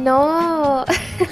No,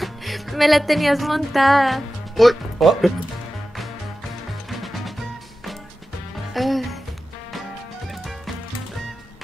me la tenías montada. Uy, Oh,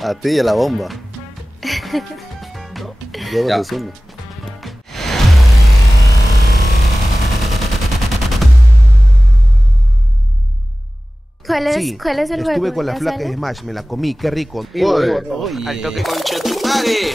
A ti y a la bomba. Yo Ya. ¿Cuál es, Sí, ¿cuál es el estuve juego? con la ¿Ya flaca de? Smash, me la comí, qué rico. concha tu madre.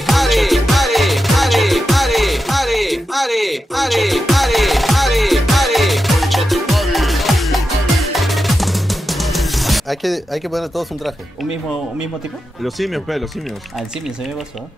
Hay que, hay que poner todos un traje. ¿Un mismo, ¿Un mismo tipo? Los simios, pe, los simios. Ah, el simio se me pasó. ¿eh?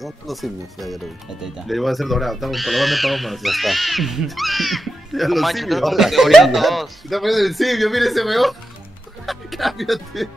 No, los simios, ya, ya lo vi. Ahí está, ahí está. Le voy a hacer dorado. Estamos por más. Ya está. Ya lo Mancho, simio. estamos categoría todos. Se está poniendo el simio, mire ese weón. ¡Cámbiate!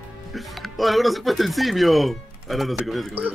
¡Oh, algunos se puesto el simio! Ah, no, no, se comió, se comió.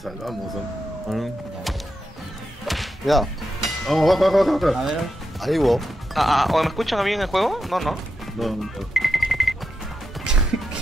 Salvamos. Vamos, baja, ah. baja, Ahí, wow. Ah, ah, ¿O me escuchan a mí en el juego? No, no. No, no. no.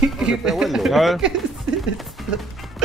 ¿Qué, qué, qué, ¿Qué es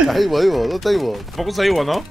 eso? Ahí, Ivo, Ivo, ¿dónde está Ivo? Poco es Ivo, ¿no?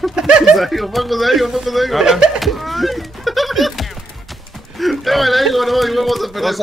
Poco es Ivo, poco es Ivo, poco. Pégame la Ivo nomás y vamos a perder.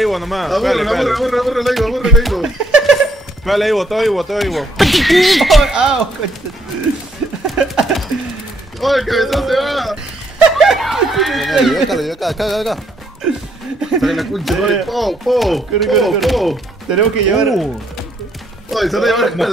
Ivo, nomás. Aburre, aburre, todo Ivo, todo Ivo. ¡Ah, ¡Oh, el cabezón se va! Acá, acá, acá, acá. Sale la concha, vale. Po, po, po, Tenemos que llevar. Uh. Oye, solo llevar la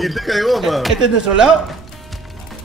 quinteca de goma. ¿Este es nuestro lado?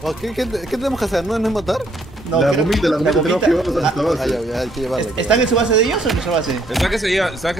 Oh, ¿Qué, tenemos que hacer? ¿No es matar? No, La gomita, la gomita, tenemos que llevarlos a nuestra Ah, base. ya, ya, hay que llevarla. ¿Es- ¿Están en su base de ellos o en nuestra base? ¿Sabes que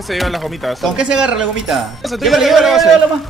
se llevan, las gomitas? ¿Con qué se agarra la gomita? Llévale. llévale más.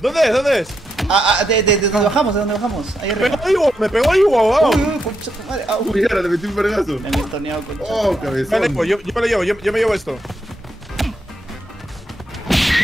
¿Dónde es? ¿Dónde es? Ah, ah, de, de, de donde bajamos, de donde bajamos. Ahí Me pegó arriba. ahí, bo, me pegó bo, vamos. Uy, uy, concha tu madre. Ah, uy. Uy, ahora le metí un vergazo. Me han estoneado concha. ¡Oh, Vale, cabezón! bo, yo, yo me lo llevo, yo, yo me llevo esto.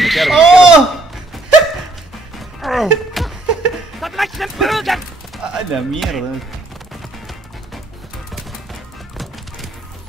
Me quiero, me ¡Oh! ¡Ah, la mierda!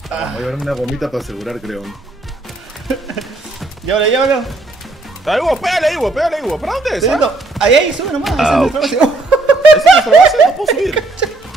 Voy a llevarme una gomita para asegurar, creo. Llévalo, llévalo. Ahí, bo, pégale bo, pégale bo. ¿Para dónde es? ah? Ahí, ahí, sube nomás. esa es nuestra base. Oh. ¿Esta es nuestra base? No puedo subir.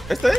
¿Este es?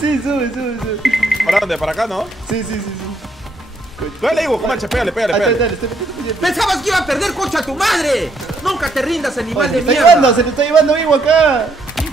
Sí, sube, sube, sube. ¿Para dónde? ¿Para acá, no? Sí, sí, sí. sí. Pégale bo, Comanche, pégale, pégale, ahí pégale. Pensabas que iba a perder concha tu madre. Nunca te rindas, Oye, animal se de lo está llevando, mierda. se lo está llevando vivo acá.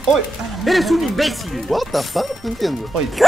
Uy, Eres un imbécil. What the fuck? No entiendo. oye. Que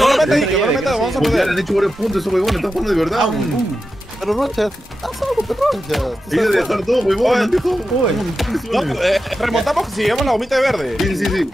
no ahí, que no lo meta, vamos a poder. han hecho varios puntos esos huevones, están jugando de verdad. Ah. Pero Rocha, haz algo, pero Rocha. Tú Iba a sabes dejar todo, huevón, de No, eh, remontamos si llevamos la gomita de verde. Sí, sí, sí.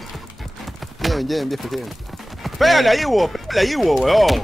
Lleven, lleven, viejo, lleven. Pégale ahí, bo, pégale ahí, bo, weón.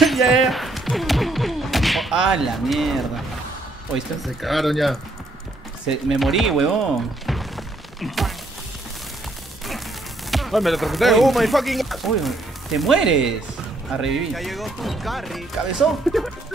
Ya, ya, ya. Ah, la mierda. Esto Se cagaron ya. se, me morí, huevón. Ay, me lo trajeté. Oh my fucking. Uy, te mueres. A revivir. Ya llegó tu carry. Cabezón.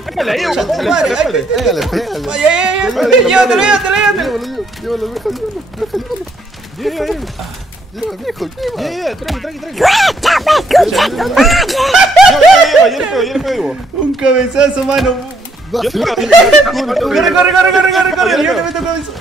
Pégale ahí, tu pégale, madre, pégale. Pégale, pégale. Ay, ay, ay. Llévatelo, llévatelo, llévatelo. Llévalo, llévalo, llévalo, viejo, llévalo, viejo, llévalo. Lleva, viejo, lleva. Tranqui, tranqui, tranqui. Pego, yo le pego. Un cabezazo, mano. Te. Corre, corre, corre, corre, corre, corre. Yo le meto cabezazo.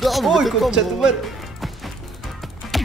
Dame, Uy, te concha tu madre.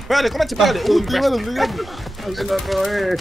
Pégale, comanche, pégale. Uy, me- Llévalo, llévalo. Me lo robé.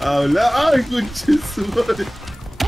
Habla. Ay, conche su madre.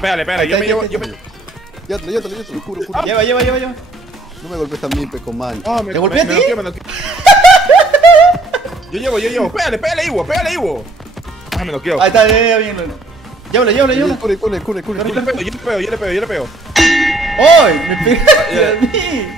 Pégale, pégale. Yo me llevo. Yo me... Llévatelo, llévatelo, llévatelo, juro, juro. Lleva, lleva, lleva, lleva. No me golpees también, pe, con man. Ah, me, ¿Te golpeé a ti? Yo llevo, yo llevo. Pégale, pégale bo, pégale bo. Ah, me noqueo. Ahí está, ya, ya, bien. Llévalo, llévalo, llévalo. Cune, cune, cune, cune, Yo le pego, yo le pego, yo le pego, yo le pego. ¡Ay! Me pegaste a mí.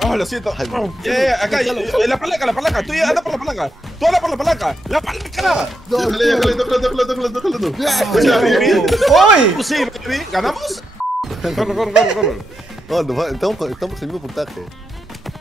Ah, lo siento. Ay, Oh, yeah, yeah, acá, la palanca, la palanca. Tú ya anda por la palanca. Tú anda por la palanca. ¡La palanca! No. Tú sí. ¿Ganamos? Corre, corre, corre, corre. No, va- estamos, estamos en el mismo puntaje.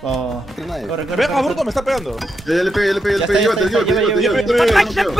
Oh. No. Corre, corre, Venga, corre. Bruto, me está pegando. Ya, ya le pegué, ya le pegué, ya le pegué. está, ya Llévatelo,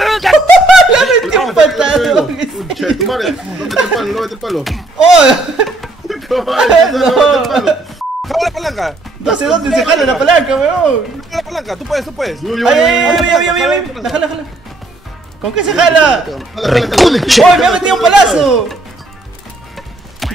lleva, llévatelo. ¡Qué empatado! Concha tu madre. No mete el palo, no mete el palo. ¡Oh! Comadre, no mete el palo. ¡Jala la palanca! No sé dónde se jala la palanca, weón. ¡Jala la palanca! ¡Tú puedes, tú puedes! Yo, yo, ¡Ay, ay, ay, ay, ay, ay! Déjala, déjala. ¿Con qué se jala? ¡Uy, me ha metido un palazo!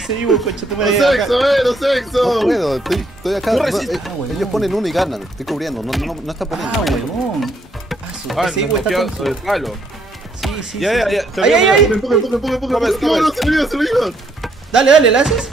Tu ¡No sexo, eh! ¡No No sexo! puedo, estoy, estoy acá. No no, eh, Ah, ellos ponen uno y ganan. Estoy cubriendo, no, no, no está poniendo. Ah, huevón. Ah, su- Ah, palo. Sí, sí, Ya, ya, ya. se lo iba, se lo iba. Dale, dale, ¿la haces?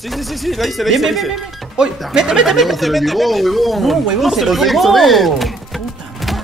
Sí, sí, sí, sí, la hice, la hice, bien, bien, bien. Mete, No, mete. se lo llevó, huevón. No, huevón, se lo llevó.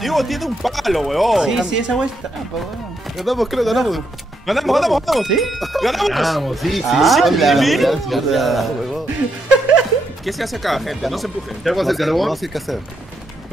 Digo, tiene un palo, huevón. Sí, sí, esa hueá está, trampa, huevón. Ganamos, creo, ganamos. Ganamos, ganamos, ganamos. ¿Sí? Ganamos. Vamos, sí, sí. Ah. ¿Qué se hace acá, gente? No se empujen. ¿Qué el sé, no carbón? sé qué hacer.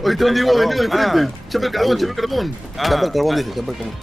Hoy tengo un Diego venido de Ah. frente. Chapa el carbón, chapa el carbón. Chapa el carbón, ah, dice, chapa el carbón.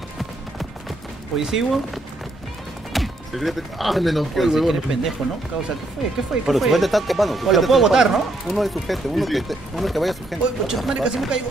Oye, sí. Ah, me noqueó el huevón. pendejo, ¿no? Causa, ¿qué fue? ¿Qué fue? ¿Qué Bueno, su fue? gente está quemando. lo puedo está botar, quemando. Uno de su gente, uno, Sí, que, sí. te- uno que vaya a su gente. Uy, mucha madre, casi me caigo.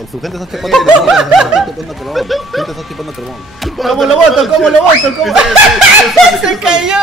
El su gente está el carbón. Está el carbón. Su gente está el carbón. ¿Cómo lo boto? ¿Cómo lo boto? ¿Cómo? Se cayó.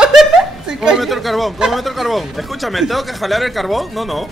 Se ¿Cómo cayó. meto el carbón? ¿Cómo meto el carbón? Escúchame, ¿tengo que jalar el carbón? No, no.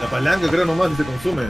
La palanca creo nomás se consume.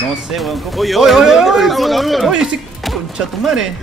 No sé, weón. Oye, oye, oye, oye, oye, oye, ese concha tu madre.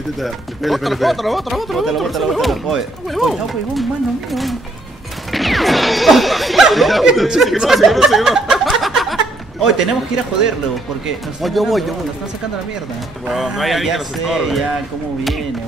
Oye, tenemos que ir a joderlo, porque nos oh, están sacando la mierda. Wow, ah, ya que nos estorbe. Ya, cómo viene.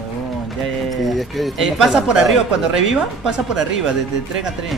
Ya, ya, ya. Eh, pasa por arriba, cuando reviva, pasa por arriba, de, de tren a tren.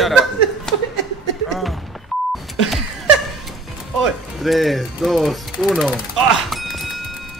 Ahora. Ah. Oye, 3, 2, 1.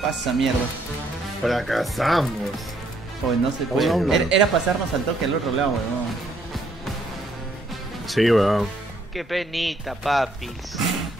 pasa mierda. Fracasamos. Oye, no se puede. Era, era pasarnos al toque al otro lado, huevón. Sí, weón. Qué penita, papis.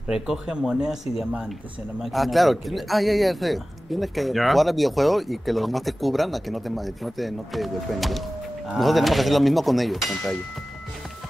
Recoge monedas y diamantes en la máquina. Ah, claro. tiene-. Ah, ya, ya sé. Tienes que ¿Ya? jugar al videojuego y que los demás te cubran a que no te, no te, no te golpeen. ¿no? Ah, Nosotros tenemos que hacer lo mismo con ellos, contra ellos.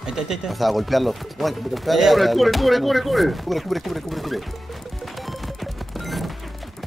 Ahí está, ahí está, ahí O está. sea, golpearlos. Bueno, golpear Eh, a- Cubre, a- cubre, cubre, cubre, cubre. Cubre, cubre, cubre, cubre, cubre.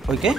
¿Oye qué?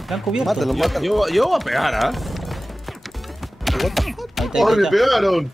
Están cubiertos. Mátalo, mátalo. Yo, yo voy a pegar, ¿ah? está, ahí está, ahí ¡Oh, me pegaron!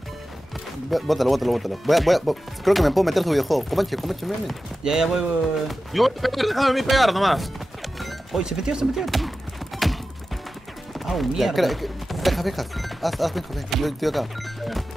Bótalo, bótalo, bótalo. Voy a, voy a, voy- creo que me puedo meter su videojuego. Comanche, comanche, meme. Ya, ya voy, voy, voy. Yo voy a pegar, déjame a mí pegar nomás. Oye, se metió, se metió. Ah, Ya, mierda. que- Deja, deja. Haz, haz, deja, deja. Yo estoy acá.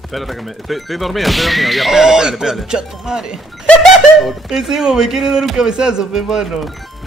Espérate que me. Estoy, estoy dormido, estoy dormido. Ya, pégale, pégale, pégale. Concha tu madre. Ese Ivo me quiere dar un cabezazo, pe mano.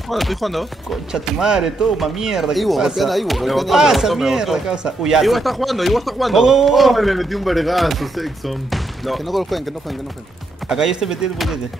Bueno, estoy jugando. Concha tu madre, toma mierda. ¿Qué Ivo, golpean pasa? a Ivo, golpean Pasa mierda, causa. Uy, ya. Ivo está jugando, Ivo está Oh, jugando. oh, ¡Oh, oh. me metí un vergazo, Sexon! No. Que no jueguen, que no jueguen, que no jueguen. Acá yo estoy metiendo puñete.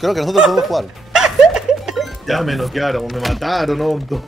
Creo que nosotros podemos jugar. Ya me noquearon, me mataron, Onto.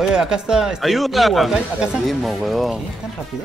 Oye, acá está. Este, Ayuda. Ivo, acá, acá está. Perdimos, weón. ¿Qué? ¿Tan rápido?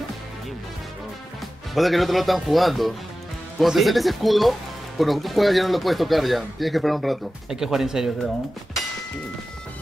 Pasa que el otro lo están jugando. Cuando te ¿Sí? sale ese escudo, cuando tú juegas ya no lo puedes tocar ya. Tienes que esperar un rato. Hay que jugar en serio, creo. ¿no?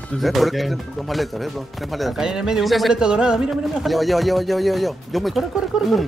Entonces, ¿Ves? ¿para Por qué? dos maletas, ¿ves? Dos- Tres maletas. Acá en el medio Sí, una sí, sí. maleta dorada. Mira, mira, mira. Lleva, lleva, lleva, lleva, lleva, lleva. Yo me... Corre, corre, corre, Mm. corre.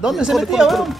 ¿Dónde se metía, corre, weón?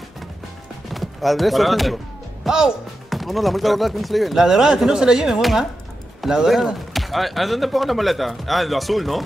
Al resto ¿Para del centro. ¡Au! No, no, la maleta dorada que no se le lleven. La dorada, que no se la lleven, weón, ¿ah? La dorada. Ah, ¿A dónde pongo la maleta? Ah, en lo azul, ¿no?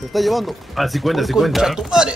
Se está llevando. Ah, sí cuenta, sí Concha cuenta. tu madre.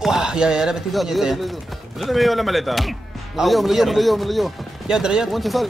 Uah, ya, ya, ya le metí ya. ¿Dónde me llevo la maleta? Me lo llevo, me lo llevo, me lo llevo, me lo llevo. Llévatela, ya. ¿Cómo sal?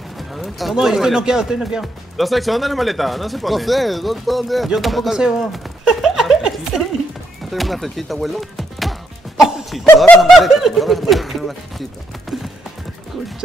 No, no, yo estoy noqueado, estoy noqueado. Los sexos, ¿dónde es la maleta? No se No pone. sé, ¿dónde? es? Yo tampoco sé, weón. ¿Trae una flechita, abuelo? Te agarras la maleta, te agarras la maleta, trae una flechita.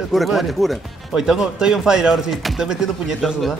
Cubre, madre. comanche, cubre. Oye, tengo, estoy on fire ahora sí. Estoy metiendo puñetazos, ¿Dónde? ¿ah?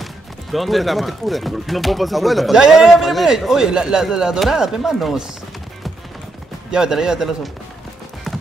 ¿Dónde es la comanche, ma- cubre. ¿Por qué no puedo pasar Abuelo, por Ya, ya, ya, mira, mira. maleta, Oye, la, la, la, la dorada, pe manos. Llévatela, llévatela, eso.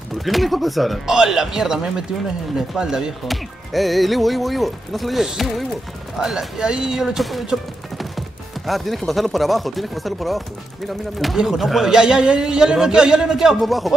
¿Por qué no me deja pasar? Oh, la mierda, me metí una en la espalda, viejo. Eh, eh, Ivo, Ivo, Ivo. Que no se lo lleve. Ivo, Ivo. Ah, la- y ahí yo lo chopo, yo lo chopo. Ah, tienes que pasarlo por abajo, tienes que pasarlo por abajo. Mira, mira, mira. Viejo, no puedo. Ya, ya, ya, ya, ya le he ¿Por noqueado, ya le he noqueado. ¿Cómo bajo?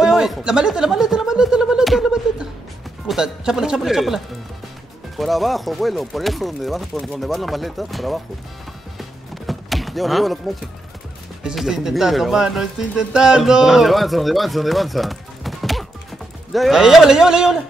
La maleta, la maleta, la maleta, la maleta, la maleta. Puta, chápala, chápala, chápala. Por abajo, abuelo. Por eso donde vas, por donde van las maletas, por abajo. Llévalo, ¿Ah? llévalo, comanche. Eso estoy Dios intentando, mío. mano, estoy ¿Dónde intentando. avanza? ¿Dónde avanza? ¿Dónde avanza? Ya, Ya, ya. llévala, llévala, llévala.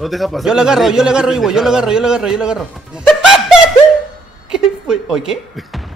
No te deja pasar. Yo la agarro, yo la agarro, Ivo, yo la agarro, yo la agarro, yo la agarro. ¿Qué fue? ¿Oye qué?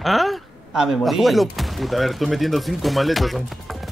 ¿Ah? Ah, me morí. Abuelo. Puta, a ver, estoy metiendo cinco maletas. Son...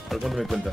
¿Para cuánto me cuenta?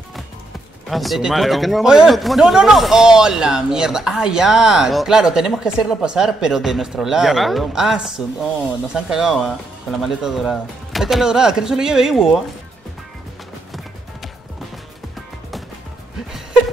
Ah, Te- madre, no, Oye, no, no, ¿cómo no, Oh, la mierda. Ah, ya. No. Claro, tenemos que hacerlo pasar, pero de nuestro lado. Ah, su- no, nos han cagado, ah, Con la maleta dorada. Ahí está la dorada, que no se lo lleve Iwo.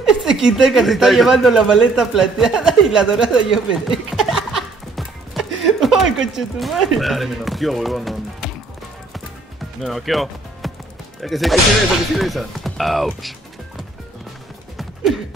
Este Quinteca se está llevando la maleta plateada y la dorada yo me deja. Ay, concha tu madre. Madre, me noqueó, huevón. No. Me noqueó. Ya que se, que sirve eso, que sirve esa.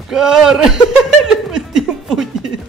¡Corre! Le metí un puñete.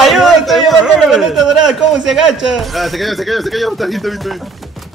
Ayuda, estoy llevando la maleta dorada. ¿Cómo se agacha? Ah, se cayó, se cayó, se cayó. Está bien, está bien, está bien.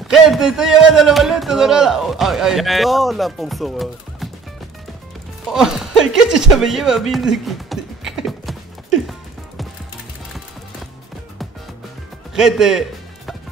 Gente, estoy llevando la maleta dorada. Oh, Ay, ay, No, la puso, weón. oh, ay, ¿Qué chucha me lleva a mí de Quinteca? Gente,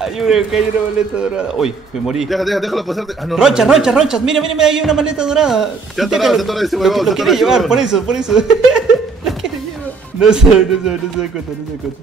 ayúdenme que hay una maleta dorada. Uy, me morí. Deja, deja, déjalo pasarte. Ah, no. Ronchas, no, no, ronchas, ronchas. Mira, mira, mira, hay una maleta dorada. Se ha atorado, se atorado ese huevón, Lo quiere llevar, por eso, por eso. Lo quiere llevar. No sé, no sé, no sé cuánto, no sé cuánto.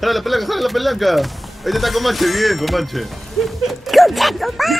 Jala la palanca, jala la palanca. Ahí está Comanche, bien, Comanche.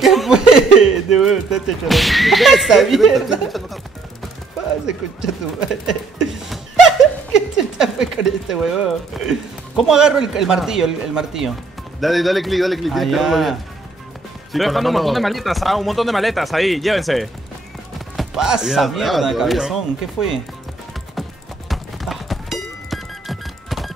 ¿Qué fue? De huevo, está chachorón. Esa mierda. Pasa, concha tu madre. ¿Qué chucha fue con este huevón? ¿Cómo agarro el, el martillo? El, el martillo. Dale, dale clic, dale clic, Ah, tienes que bien. Sí, Estoy dejando un montón de maletas, ah, un montón de maletas ahí, llévense. Pasa, mierda, todavía. cabezón. ¿Qué fue?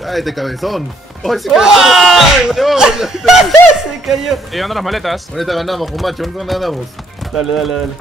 Cállate, cabezón. ¡Ay, se ¡Ah! cayó! ¡Ay, huevón! Se cayó. Llevando las maletas. Ahorita ganamos, Comanche, ahorita ganamos. Dale, dale, dale.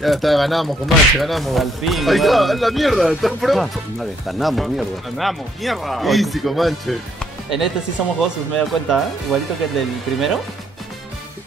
Ya está, ganamos, Comanche, ganamos. Al fin, Ahí está, a la mierda, está Ah, pro. madre, ganamos, mierda. Ganamos, mierda. Easy, Comanche. En este sí somos gozos, me he dado cuenta, ¿eh? Igualito que el del primero.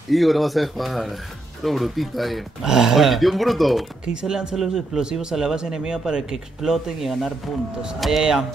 Igor no va a jugar. Todo brutito ahí. Ah. Oye, tío, un bruto. Que dice lanza los explosivos a la base enemiga para que exploten y ganar puntos. Ah, ya, ya.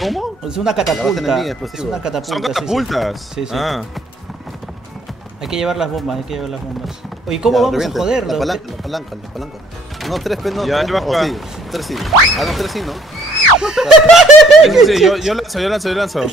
¿Cómo? Es una catapulta. enemiga, Es una catapulta. Son sí, sí. catapultas. Sí, sí. Ah. Hay que llevar las bombas, hay que llevar las bombas. Oye, ¿cómo Ya, vamos reviente. a joderlo? La palanca, la palanca, la palanca. No, tres pe, no, Ya, tres, no, va o acá. sí, tres sí. Ah, no, tres sí, ¿no? Sí, sí, sí, yo, yo lanzo, yo lanzo, yo lanzo. Mí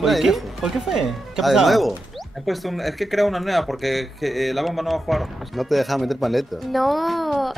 ¿Por qué? ¿Por qué fue? ¿Qué ha Ah, de pasado? nuevo. He puesto un, es que crea una nueva porque que, eh, la bomba no va a jugar. No te dejaba meter paleta. No,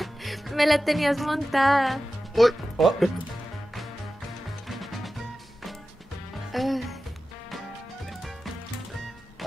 me la tenías montada. Uy, Oh,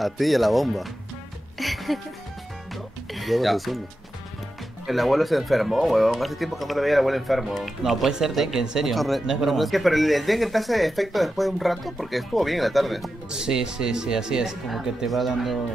A ti y a la bomba. Yo uno. El abuelo se enfermó, weón. Hace tiempo que no le veía al abuelo enfermo. no, puede ser dengue, en serio. Re- No es no, broma. Es que, pero el, el dengue te hace efecto después de un rato porque estuvo bien en la tarde. Sí, sí, sí, así es. Como que te va dando,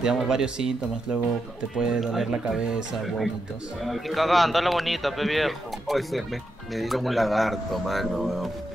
digamos, varios síntomas. Luego te puede doler la cabeza, vómitos. Y cagando, la bonita, pe viejo. Hoy se me, me dieron un lagarto, mano, weón.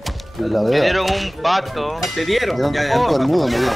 La Me dieron un pato. Te dieron. Dieron Ya, ya, el no, me dieron.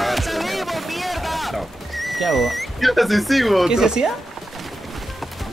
¿Qué hago? ¿qué haces, Sigo? ¿Qué se hacía?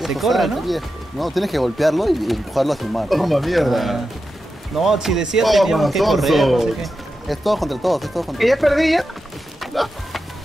Se salte, ¿no? viejo. No, tienes que golpearlo y empujarlo hacia el mar. Toma, Ah, mierda. No, si decía teníamos que correr, no sé qué. Es todo contra todos, es todo contra ¿Que ya perdí ya?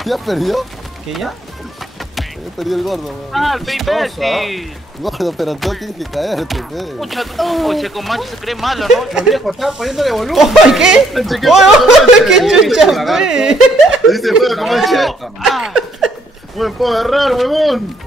¿Ya perdió? ¿Qué ya? Perdió el gordo, weón. ¡Ah, el imbécil! Gordo, pero tú tienes que caerte, pe. Pucha, oye, con mancho se cree malo, ¿no? Los viejos estaban poniéndole volumen. ¡Ay, qué! ¿qué ¡Oh, qué Comanche? chucha fue! Ahí se juega, Comanche. ¡Ah! Me puedo agarrar, huevón.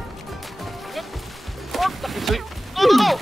¡Puta que soy! ¡No, no, no!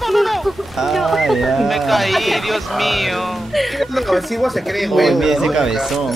¡No, no, no! Ah, ya. Me caí, Dios mío. Vos se cree, Uy, güey. mira ese weón. cabezón.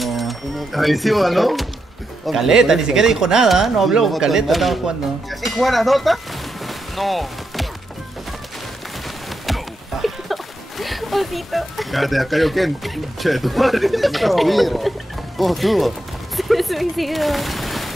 Agresiva, ¿no? Caleta, ni siquiera dijo nada, no habló. no Caleta estaba jugando. ¿Y así jugaras Dota? No. osito, Cállate, acá yo Ken. Che, tu madre. ¿Cómo subo? se suicidó.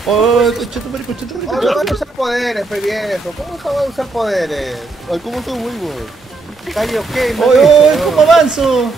Oh, coche tu madre, coche tu ¿Cómo madre. no van a usar poderes, pe viejo? ¿Cómo no van a usar poderes? Ay, ¿cómo subo, huevo? Callo, ¿qué? ¡Oye, oye! ¿Cómo avanzo?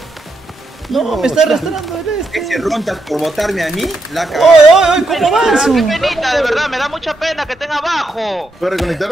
No, me está arrastrando el este. Ese ronchas por votarme a mí, la ¡Oye, cagó. oye, oye! ¿Cómo avanzo? ¡Qué penita, de verdad! Me da mucha pena que estén abajo. ¿Puedes reconectar?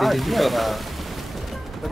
Ay, mierda.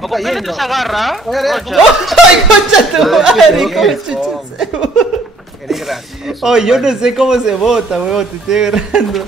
¿O con qué se agarra? Concha. ¡Ay, concha tu madre! Oye, ¿Cómo oye, chucha se- Eres gracioso. Oye, yo no sé cómo se vota, weón, te estoy agarrando.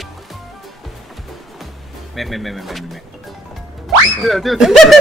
Me, me, me, me, me, me.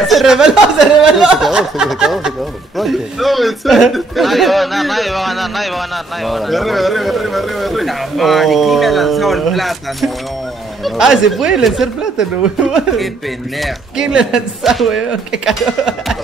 Se rebaló, se rebaló. Se cagó, se se cagó, se cagó. Roche. No, me sueltes. Nadie va a ganar, nadie va a ganar, nadie va a ganar, nadie va a ganar. Arriba, arriba, arriba, arriba, arriba. ¿quién ha lanzado el plátano, weón? Ah, se puede lanzar plátano, huevón. Qué pendejo. ¿Quién le lanzó, huevón? Qué cagón.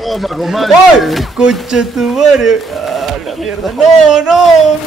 Toma, comadre. ¡Ay! ¡Concha tu madre! ¡Ah, la mierda! ¡No, no!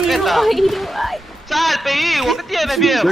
Ay, no, ay. ¡Sal, Peigo! ¿Qué tienes, viejo?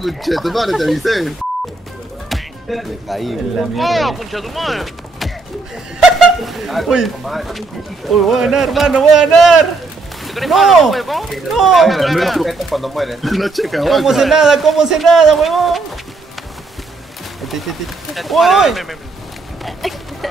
Cuche, tu madre, te avisé. Le caí, La weón. ¡Oh, mierda. concha tu madre! Uy, uy, voy a ganar, hermano, voy a ganar. ¿Te crees ¡No! huevón? ¡No! Es cuando mueren. No checa, ¿Cómo se nada? ¿Cómo se nada, huevón?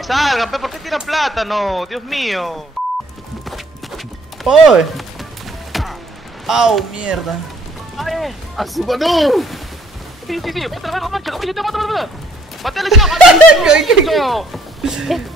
Salgan, pe, ¿por qué tiran plátano? Dios mío. ¡Uy! ¡Au, mierda! Ay, ¡A su mano! sí, sí, sí, mátala, ven, mancha, te mato, mátala. ¡Mátale, sí, mátale!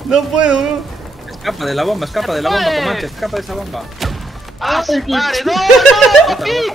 No puedo, huevón. Escapa de la bomba, escapa de la bomba, Comanche, escapa de esa bomba. ¡Ah, su madre! ¡No, no, papito!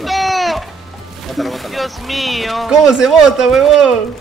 Bótalo, bótalo. Dios mío. ¿Cómo se bota, huevón?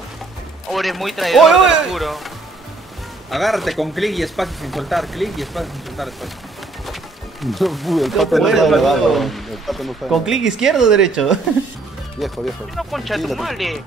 Oh, eres muy traidor, te lo juro. Agárrate con clic y espacio sin soltar, clic y espacio sin soltar espacio. Uy, El pato no sabe weón. El pato no sabe ¿Con clic izquierdo o derecho? Viejo, viejo. No, concha de tu madre.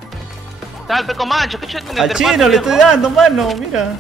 Tal, peco mancho, ¿qué chuetes Al chino le estoy dando, mano, mira.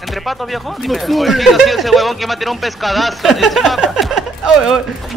¿Entre patos, viejo? Dime. sube. Oye, ¿quién ha sido ese huevón que me ha tirado un pescadazo?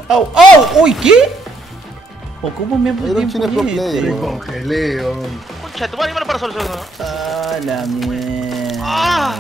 ¡Au, au, uy ¿Qué? ¿O cómo me ha Era puesto un chino pro player? Me weón. congelé, oh. concha tu madre, dímelo para solucionar. Ah, la mierda. Ah.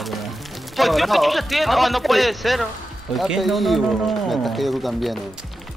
¿qué otra chucha tiene? Oh, no puede ser. ¿Por Ah, qué? No, no, digo. no, Me no. atajé yo tú también, weón.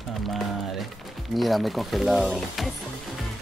Ah, madre. Mira, me he congelado.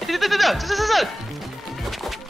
¡Vete, vete, vete! ¡Sal, sal,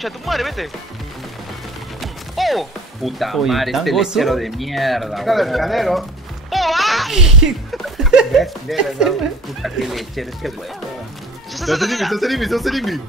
sal, tu madre, vete. ¡Oh! Puta Uy, madre, este lechero de mierda. Saca del weón. granero. ¡Oh! ¡Ay! ¿no? Puta qué lechero este huevo. ¡Está sal. está Selimi, está Selimi!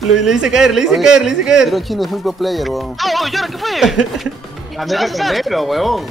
Le, le hice caer, le hice Oye, caer, le hice Pero caer. el chino es muy pro player, weón. ¡Ah, oh, ¿y ahora qué fue? Granero es granero, huevón.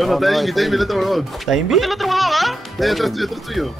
No, no, No, está no, Imi, está Imi, el otro huevón. ¿Está invi? ¿Dónde el otro huevón, ah? Está ahí atrás tuyo, atrás tuyo.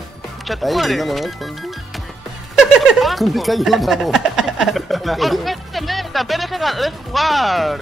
Ahí, madre. no lo ves. Ahí. Ah, ¿Dónde cayó una bomba? ¡Ah, te deja jugar!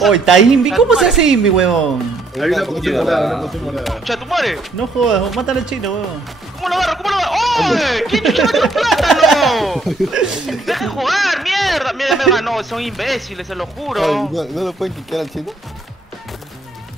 Oye, ¿está invi? ¿Cómo se hace invi, huevón? Hay una poción Ayuda. morada, una poción morada. ¡Concha de tu madre! No jodas, mátalo al chino, huevón. ¿Cómo lo agarro? ¿Cómo lo agarro? ¡Oh! ¿Quién un plátano? ¡Deja de jugar, mierda! Mira, me ganó, son imbéciles, se lo juro. ¿no, ¿No lo pueden quitar al chino?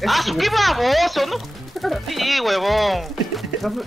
¡Ah, su qué baboso! ¿no? Sí, huevón.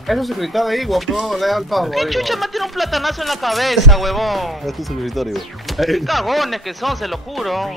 Es un suscriptor de Igua, pero le da el pago. ¿Qué chucha me tira un platanazo en la cabeza, huevón? Es tu suscriptorio. Qué cagones que son, se lo juro.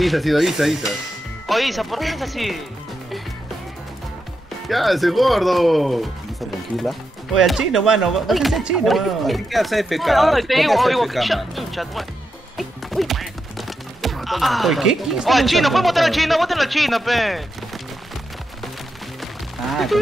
Isa, ha sido Isa, Isa. Oye, Isa, ¿por qué es así? ¿Qué hace, gordo? Isa, tranquila. Oye, al chino, mano. Bájense al chino, ¿Por huevón. qué quedas AFK? Ay, te digo, ¿Por qué digo, haces que Oye, ¿qué? ¿Qué está Oye, chino, puedes votar al chino, voten al chino, pe. Ah.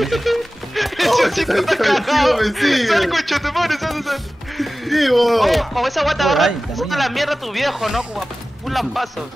Oh, Ese chico está- está cagado. me. Sal, concha tu madre, sal, sal. ¡Vivo! Oh, con esa guata también. puta la mierda a tu viejo, ¿no? Un lampazo.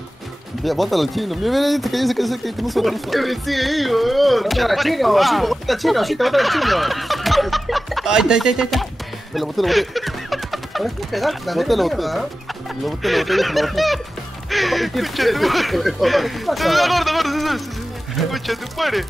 Ya, bótalo al chino. Mira, mira, este que dice que dice que que no se ¿Por qué me sigue, Ivo, weón? Bótalo al chino, al chino, sí, te chino. Ahí está, ahí está, ahí está, ahí. Te lo boté, lo boté. La Bótalo, mierda, bótalo. Lo boté, lo boté, lo boté. Gordo, gordo, gordo, Escucha, tu madre.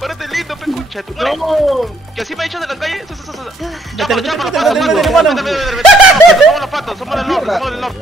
Párate lindo, pe, escucha, tu madre. ¡No! Que así me ha dicho de la calle. Chápalo, chápalo. Somos los patos, somos somos.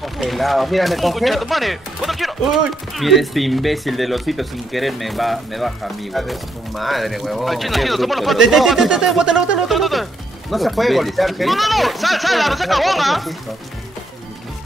Congelado. Mira, me Escucha, congelo. tu madre. Otro. Uy, Mira este imbécil del osito sin querer me va, me baja a mí, Ah, su madre, huevón. Al chino, chino, somos los te, patos. te, somos te, los te, te, patos. bótalo, bótalo, Otro, bótalo. otro. No se puede golpear, gente. No, no, no. Sal, sal, no se ¿ah?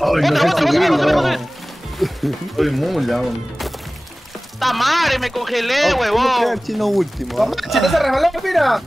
¡Ay, no se otra, otra, weón! ¡Ay, mula! weón. ¡Ta madre! Me congelé, ¿Cómo queda huevón. chino último? ¡Mamá, se te resbaló, mira!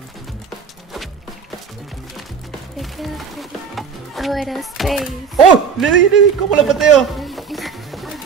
Te quedaste. Ahora space. ¡Oh! Le di, le di, ¿cómo la pateo?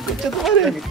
Concha tu madre.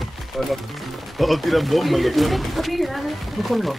Todos tiran bombas, loco.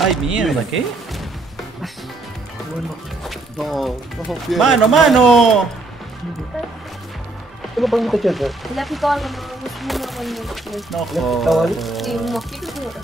Ay, mierda, ¿qué? No, no, pierde. Mano, mano. La picó algo, no, no, no, No jodas. Sí, un mosquito seguro.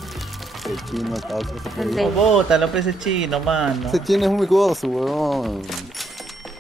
El chino está otro se El Bótalo, pez el chino, mano. Ese chino es muy gozo, weón.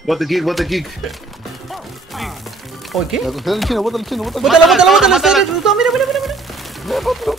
Bote kick, bote kick. ¿Oye, qué? La congeló el chino, bótalo al chino, bótalo. Bótalo, bótalo, Mátala, bótalo, está bien, no, mira, mira, mira, mira.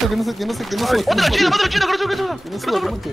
Que no sé, que no sé, que no sé. Otro chino, otro chino, que no sube, que no no Comanche.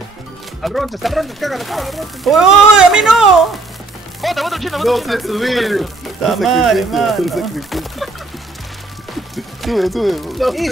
Al roncha, está roncha, cágalo, cágalo, roncha. ¡Uy, uy! ¡A mí no! Otro, otro chino, No otro chino. sé subir. ¡Está mano! Sube, sube.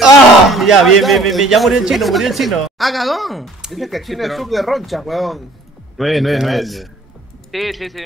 ¡Ah! Ya, bien, bien, bien, bien. Ya murió el chino, murió el chino. ¡Ah, cagón! Dice que chino es sub de ronchas, weón. No es, no es, no es. Sí, sí, sí.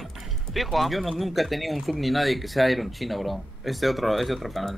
Fijo, ¿ah? Yo no, nunca he tenido un sub ni nadie que sea Iron Chino, bro. Es de otro, es de otro canal.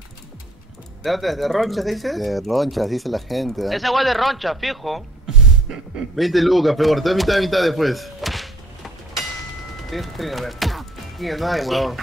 ¿De dónde? ¿De ronchas dices? De ronchas, dice la gente. ¿eh? Ese igual de roncha, fijo. 20 lucas, peor. Te mitad, mitad después. Sí, sí, a ver. ¿Quién no hay, weón?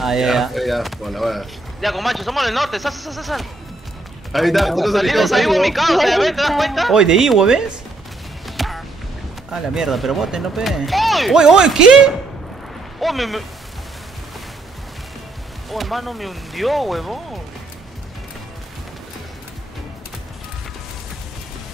Ah, ya, ya. Ya, ya, con la vara. Ya, con macho, somos del norte. Sal, sal, sal, sal. Ahí está, tú Saliendo, salimos en mi causa, ¿ya ves? ¿Te das cuenta? ¡Uy, de Iwo, ves! Ah, la mierda, pero boten, no pe. ¡Uy! ¡Uy, uy! ¿Qué? Oh, me, me... Oh, hermano, me hundió, huevón.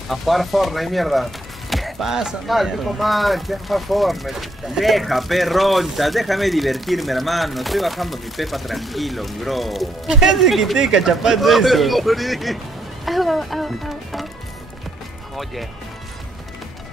A jugar Fortnite, mierda. Pasa, Ah, el tipo mierda. manche, a jugar Fortnite. Deja, perroncha, déjame divertirme, hermano. Estoy bajando mi pepa tranquilo, bro. ¿Qué hace que esté cachapando eso? Au, au, au, au, Oye.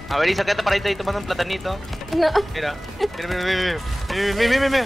A ver, Isa, quédate paradita ahí tomando un platanito. No. Mira. Mira, mira, mira, mira. Mira, mira, mira, mira.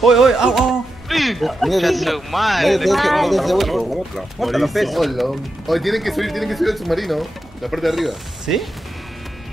¡Uy, uy! ¡Au, au! Hoy tienen que subir, tienen que subir el submarino. La parte de arriba. ¿Sí?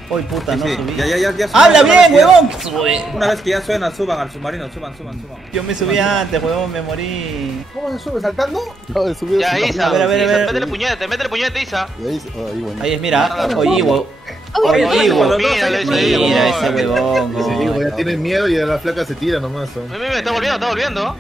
¡Uy, puta, no Sí, subí! ya, ya, ya, ya suban, ¡Habla bien, huevón! Sube. Una vez que ya suena, suban al submarino, suban, suban, suban. Yo me subí antes, huevón, me morí. ¿Cómo se sube? ¿Saltando? No, de subir. Ya, Isa. A ver, a ver, a Isa, ver. Métele puñete, métele puñete, Isa. Y ahí, ah, ahí, bueno. Ahí es, mira. Oye. Uy, Oye, Iwo. Mira, ese huevón. Ya tienen miedo y a la flaca se tira nomás. Mira, mira, está volviendo, está volviendo.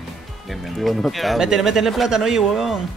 Métele, métele plátano ahí, huevón.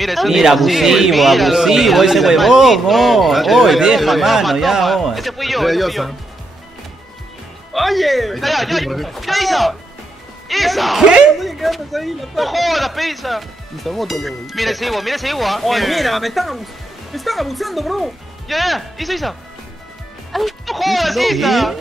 Mira, ese Mira, abusivo, míralo, abusivo, míralo, ese huevón. Oh, oh, deja, mano, ya, oh. Ese fui yo, Mira, ese fui yo. Yosa. ¡Oye! Ya, ya, ya, Isa. Isa. ¿Qué? No jodas, weón. Mira ese Iwo, mira ese Iwo. ah. ¡Oye, mira! Me están, me están abusando, bro. Ya, ya, Isa, Isa. No jodas, Isa.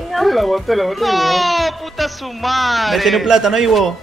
No, puta su madre. Métele plátano ahí, huevón.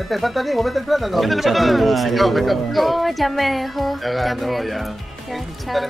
Mete el plátano, mete el plátano. Métele Puta plátano. huevón. No, ya me dejó. Ya Ya ganó, me dejó. ya. Ya, chao.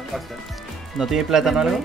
¿No tiene plátano algo?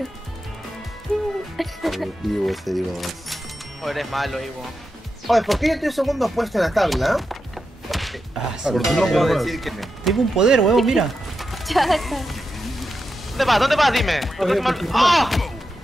Digo, ese. Oh, eres malo, Iwo. Oye, ¿por qué yo estoy segundo puesto en la tabla? Ah, su Por madre. No puedo decir que me... Tengo un poder, huevón, mira. ¿Dónde vas? ¿Dónde vas? Dime. ¡Ah!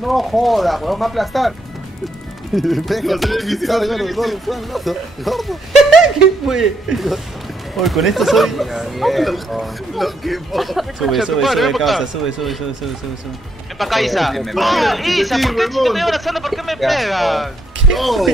No joda, weón, va a aplastar. Gordo, gordo, gordo. ¿Qué fue? Oye, con esto soy. Lo quemó. Sube, sube, sube, pa' causa, sube, sube, sube, sube, sube, sube. Ven para acá, Isa. ¡Ah, Isa! ¿Por qué si te abrazando? ¿Por qué me pegas? No.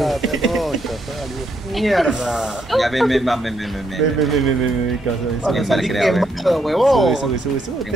Mierda. Ya, ven, ven, ven, ven, ven, ven, Ven, ven, ven. ven, ven, ven, ven, causa, ven, Ah, sube. Sube, huevón. sube, sube, sube, Qué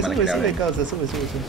causa, sube, sube, sube.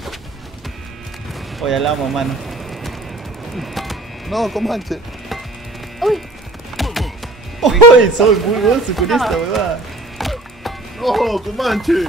Oye, la amo, mano. No, Comanche. Uy, Uy, soy muy gozo con esta huevada. No, Comanche.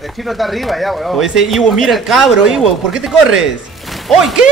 El chino está arriba ya, weón. O ese Iwo, mira el cabro, Iwo, ¿por qué te corres? ¡Uy, qué!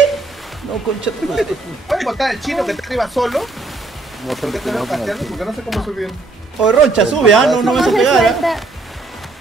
No, concha tu madre. ¿Puedes botar al chino que está arriba solo? No, Porque te chino. porque no sé cómo subir. Oye, Roncha, sube, ah, no, no me vas a ¿cómo se pegar, ah. suelta?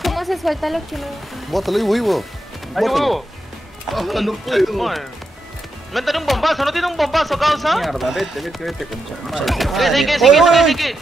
¿Cómo se suelta lo que no? Bótalo, Ivo, Ivo. ¡Ay, Bótalo. Ah, no puedo. Métele un bombazo, ¿no tiene un bombazo, causa? Mierda, vete, vete, vete, concha. Madre. Quédese ahí, ahí, quédese ahí, quédese ahí.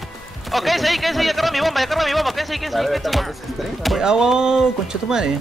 Oh, quédese ahí, quédese ahí, ya carga mi bomba, ya carga mi bomba, quédese ahí, quédese ahí, Dale, quédese ahí. Oye, ah, concha tu madre.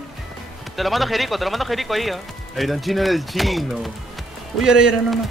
Te lo mando a Jerico, te lo mando a Jerico ahí, ¿ah? El chino era el chino. Uy, ahora, ahora, no, no.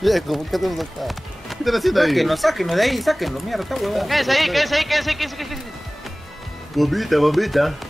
Viejo, ¿por qué hacemos acá? ¿Qué están haciendo ahí? Sáquenlo, sáquenlo de ahí, sáquenlo, mierda, está huevón. Quédese ahí, quédese ahí, quédese ahí, quédese ahí, quédese ahí. Bombita, bombita.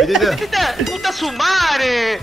Ahí está. ¡Puta, puta su madre!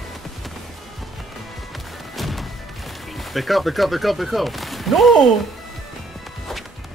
Pescado, pescado, pescado, pescado. ¡No!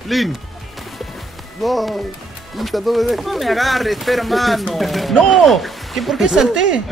Lin. No, no me dejes. No me agarres, hermano. ¡No! ¿Qué, ¿Por qué salté?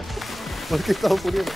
¿Por qué estamos muriendo?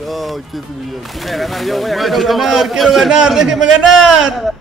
No, ¿quién es mi Voy a ganar, yo voy a ganar. toma, ¡Ganar, quiero ganar! ¡Déjeme ganar!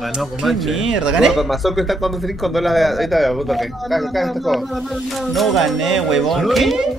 Ah, no, ¡Qué Comanche. mierda! ¿Gané? Gordo, Mazoco está con un con dólares. Ahorita veo, puto que. Caga, caga este juego. No gané, huevón. ¿Qué?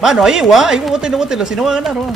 Mano, ahí, guau, ahí, bótelo, bótelo, si no va a ganar, guau.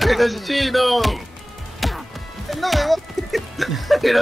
¡Ahí está el chino! no me voy.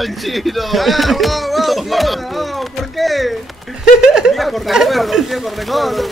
Un chino. Ah, wow, wow, no, ¿por qué? Viejo recuerdo, viejo recuerdo.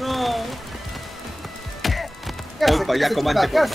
No. Ya ¿Qué hace, comante. ¡Ay,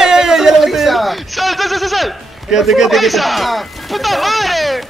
ay, ay! Ya lo boté. ¡Sal, sal, sal, sal, sal! Quédate, quédate, quédate. ¡Isa! ¡Puta madre!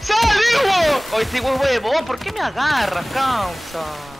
¡Sal, hijo! Oye, este huevo huevo, ¿por qué me agarras, causa?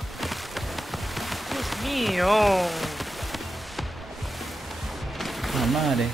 Mío. La madre.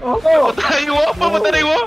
¿Puedo botar ahí, vos? ¿Puedo botar ahí, vos?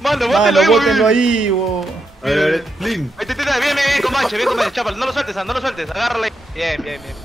Mano, bótelo ahí, vos. bótenlo ahí, bo. A ver, a ver, Lin. Ahí te, te, te, bien, bien, bien, Comanche, bien, Comanche, no lo sueltes, ah, no lo sueltes, agárrala ahí. Bien, bien, bien.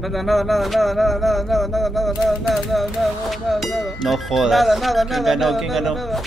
Nada, nada, nada, nada, nada, nada, nada, nada, nada, nada, nada, nada, nada, nada, nada. No Nada, jodas. nada, ¿Quién nada, ganó? nada, ¿Quién nada, ganó? nada.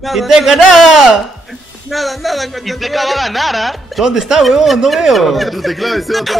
Nada, ¡Quién nada, Nada, nada, cuando Y te acaba de ganar, ¿ah? ¿Dónde está, huevón? No veo. Tu teclado otro.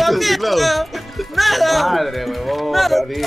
Nada. Madre, huevón, perdí.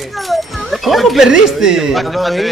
¿Cómo perdiste?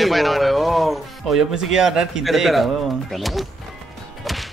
Bueno, huevón. Oh, yo pensé que iba a ganar Quintero, huevón.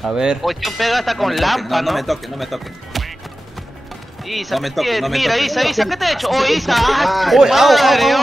A ver. Ocho pega hasta con lámpara, ¿no? No me toquen, no me toquen. Isa, mira. Isa, Isa, ¿qué te he hecho? ¡Oh, Isa! Madre!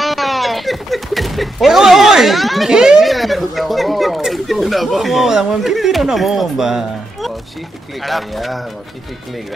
¿Qué? Una bomba. Tira una bomba? Oh, click allá.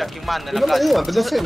Aquí manda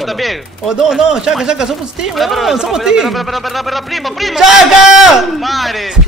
también. Oh, no, no, Chaca, Chaca, somos team, weón, somos team. Pero, pero, ¡Chaca! ¡Madre!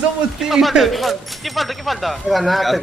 Somos team. ¿Qué falta, qué falta? Ganaste,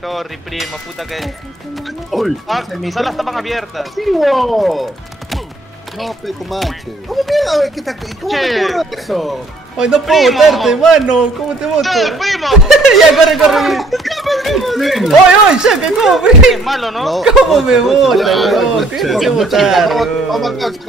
Sorry, primo, puta que. Uy. Ah, mis salas estaban abiertas. ¡Sigo! No, pe, Comanche. ¿Cómo mierda? ¿Qué está- ¿Cómo Che. me ocurre eso? Ay, no puedo Primo. votarte, mano. ¿Cómo te voto? ¡Eh, primo! ya, corre, corre. Oye, oye, Chaca, ¿cómo? Es malo, ¿no? No, ¿Cómo me vota, ya, ¿Qué te ya, votar,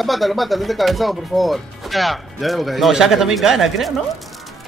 mátalo, mátalo, este cabezón, por favor. Ya. Ya hemos caído. No, hemos también gana, creo, ¿no?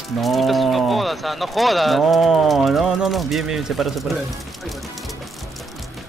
Entonces no No. jodas, ah, no jodas. No, no, no, no. Bien, bien, se paró, se paró.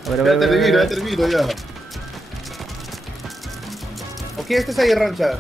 A ver, a ver, Ya termino, ya termino, ya. ¿O quién este es ahí, Rancha?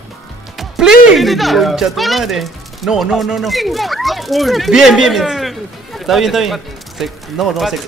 ¡Plin! Concha tu madre. No, no, no, no. Bien, bien, bien. Está bien, está bien. Se- no, no, se,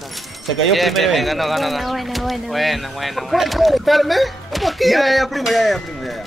se cayó Bien, primero. bien, bien, ganó, ganó, Buena, ganó. buena, buena. Bueno, bueno, ¿Puedes bueno. preguntarme? ¿Cómo esquivo? Ya, ya, ya, primo, ya, ya, primo, ya, ya.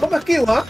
¿Cómo esquivo, ah?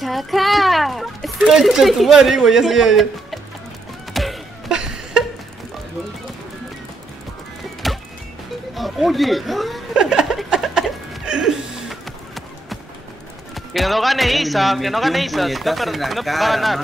Chaca. Concha tu madre, güey, ya se ya, ya. Oye, Que no gane Isa, que no gane Isa. No, va a ganar.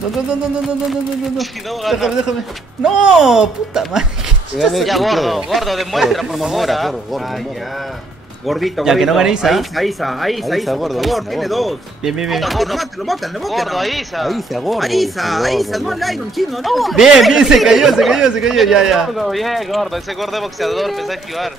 No, no, no, no, no, no, no, no, no, Déjame. No, puta madre. Ya, gordo, gordo, demuestra, por favor. ah. Gordo, gordo, gordo. Ya. Gordito, Ya, que no gordito. gane Isa. Ahí, Isa, Isa, ahí, Isa, Isa, gordo, por favor, Isa, tiene gordo. dos. Bien, bien, bien. Gordo, mátalo. ahí Isa. Ahí se gordo. Ahí, Isa, ahí, Isa, gordo, no al Iron chino, no. Bien, bien, se cayó, se cayó, se cayó, ya, ya. Gordo, bien, gordo. Ese gordo boxeador empezó a esquivar.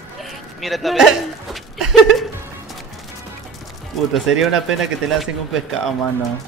Mira también. Puta, sería una pena que te lancen un pescado, mano.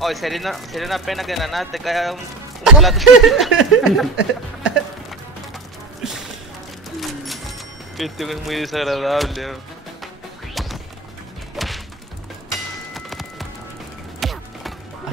Oye, sería una, sería una pena que de la nada te caiga un, un plato. Este es muy desagradable. ¿no?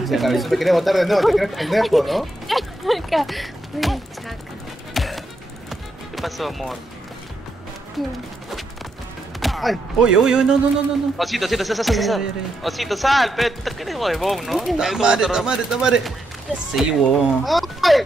Ese cabezón me quería botar de nuevo, te crees pendejo, ¿no? Chaca. ¿Qué pasó, amor? Ay, Uy, uy, uy, no, no, no, no, no. Osito, osito, sal, sal, sal, sal. Osito, sal, pero tú que eres huevón, ¿no? Tamare, tamare, tamare. Sí, huevón. ay,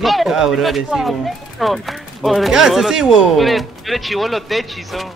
No. Oye, ¿Qué haces, sí, Tú huevón? eres, tú eres chivolo techi, son.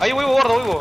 Ahí, huevo, gordo, huevo.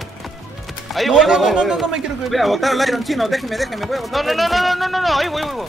Ahí, huevo, no, no, huevo. no, no, no me quiero Voy a botar al Iron chino, déjeme, déjeme, voy a No, botar. no, no, no, no, no, ahí, huevo, huevo.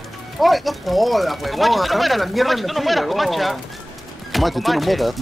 ay, no jodas. Comanche, tú no mueras, Comanche, tú no mueras, Comanche. tú no mueras.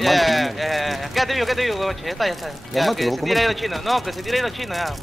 Ya, ya. Quédate vivo, quédate vivo, Comanche. Ya está, ya está. Ya, mate, que vos, se chinos. No, que se tire ahí los chinos, ya.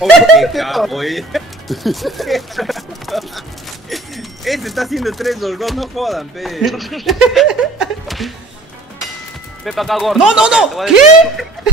Oh, qué capo, eh. Ese está haciendo tres dos, dos, no jodan, pe. Ven para acá, gordo. No, no, no. ¿Qué? ¿Qué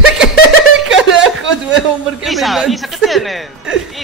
carajo? ¿Por qué me Isa, lanzas? Isa, ¿qué tienes?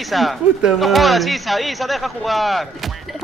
Isa. Puta no madre. jodas, Isa, Isa, deja jugar.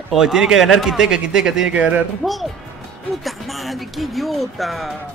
Oh, tiene que ganar Quinteca, Quinteca tiene que ganar. Puta madre, qué idiota.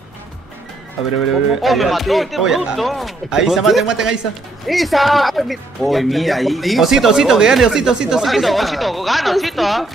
A ver, a ver, a ver. Oh, me Ahí, mató este bruto. a Isa, maten, maten a Isa. ¡Isa! Oye, mira ahí. Osito, osito, que gane, osito, osito, Osito, osito. osito, gana, osito, ah.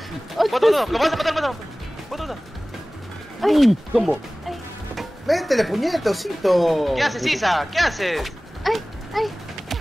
Bota, bota, lo vas a matar, bota. Bota, bota. ¿Cómo? Métele, puñetosito. ¿Qué haces, Isa? ¿Qué haces? Ay, ay,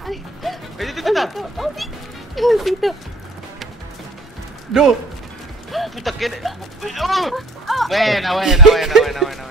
ay. Ahí está. Osito. ¡No! Puta, que... ¡Oh! Buena, buena, buena, buena, buena, buena.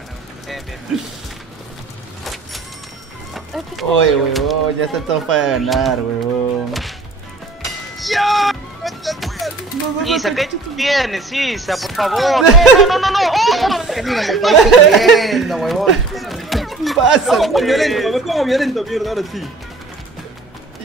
Bien, bien, bien. Oye, huevón, ya está todo para ganar, huevón. Isa, ¿qué tienes, Isa? Por favor. No, no, no, no. ¡Oh! Mira, estoy huevón. ¿Qué pasa, Como güey? violento, me como violento, mierda, ahora sí.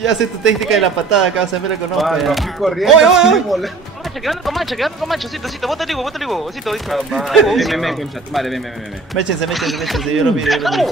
Ya sé tu técnica de la patada, acá se me la conozco. Ya. fui corriendo. Oye, oye, oye. Mancha, quedando con mancha, quedando con mancha, Osito, Osito, bota el higo, bota el higo, Osito, Osito. Ven, ven, ven, concha, tu madre, ven, ven, ven, ven. Méchense, méchense, méchense, yo lo vi, yo lo vi.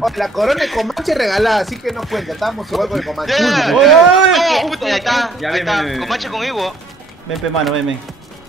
Oye, La corona es Comanche regalada, así que no cuenta. Estábamos igual con el Comanche. Puta, ahí está, Ya, ahí está, ven, ven, con ven. mancha con higo. Ven, pe, mano, ven, ven.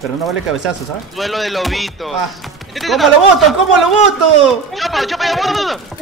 Pero no vale cabezazos, ¿sabes? Duelo de lobitos. Ah. Este, ¿Cómo lo voto? ¿Cómo lo voto? Chapa, chapa, ya.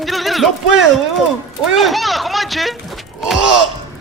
Tíralo, tíralo. No puedo, huevón. Oye, No jodas, Comanche.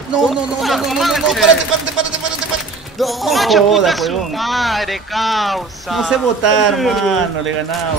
No, no, no, no, no, no, no, no, espérate, espérate, espérate, espérate, espérate. No, Comanche, puta su madre, causa. No sé votar, mano, le ganaba.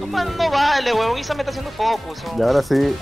No, man, no vale, huevón. Isa me está haciendo focus. ¿no? Y ahora sí.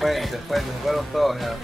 Pues, después nos fueron todos ya.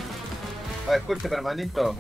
Oye, escúchame, hermanito.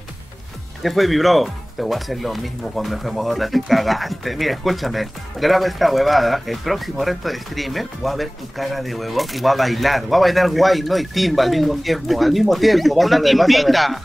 ¿Qué fue, mi bro? Te voy a hacer lo mismo cuando dejemos Dota, te cagaste. Mira, escúchame, graba esta huevada. El próximo reto de streamer, voy a ver tu cara de huevón y voy a bailar. Voy a bailar guay, ¿no? Y timba al mismo tiempo. Al mismo tiempo, vas a Una vas a ver. timpita.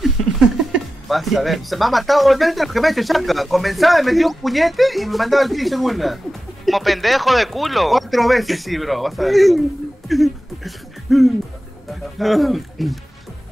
Vas a ver. Se me ha matado realmente lo que me ha hecho Shaka. Comenzaba, me metió un puñete y me mandaba el kill segunda. Como pendejo de culo. Cuatro veces, sí, bro. Vas a ver.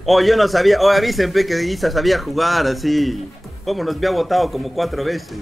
Oh, yo no sabía. Oh, avisen, pe, que Isa sabía jugar así. ¿Cómo nos había votado como cuatro veces?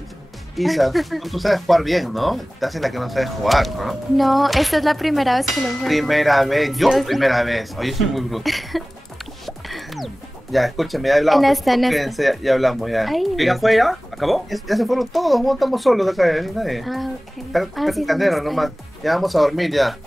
Isa, tú, sabes jugar bien, ¿no? Te haces la que no sabes jugar, ¿no? No, esta es la primera vez que lo juego. Primera vez, yo sí. primera vez. Oye, soy muy bruto. Ya, escúchame, ya hablamos. En esta, en esta. Quédense, ya, ya hablamos, ya. Ay, ¿Qué ya fue ya? ¿Acabó? Ya, ya se fueron todos, no estamos solos acá, hay nadie. Ah, ok. Está Ah, sí, canero ¿dónde nomás. Ya vamos a dormir ya.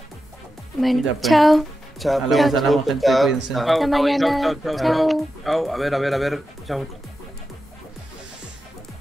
Bueno, Ya, pues. chao. Chao, Hablamos, pues, hablamos, gente, cuídense. Chao. Hasta mañana. Chao, chao, chao, Chao. chao. A ver, a ver, a ver. Chao.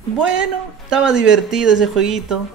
Bueno, estaba divertido ese jueguito.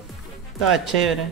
Estaba chévere.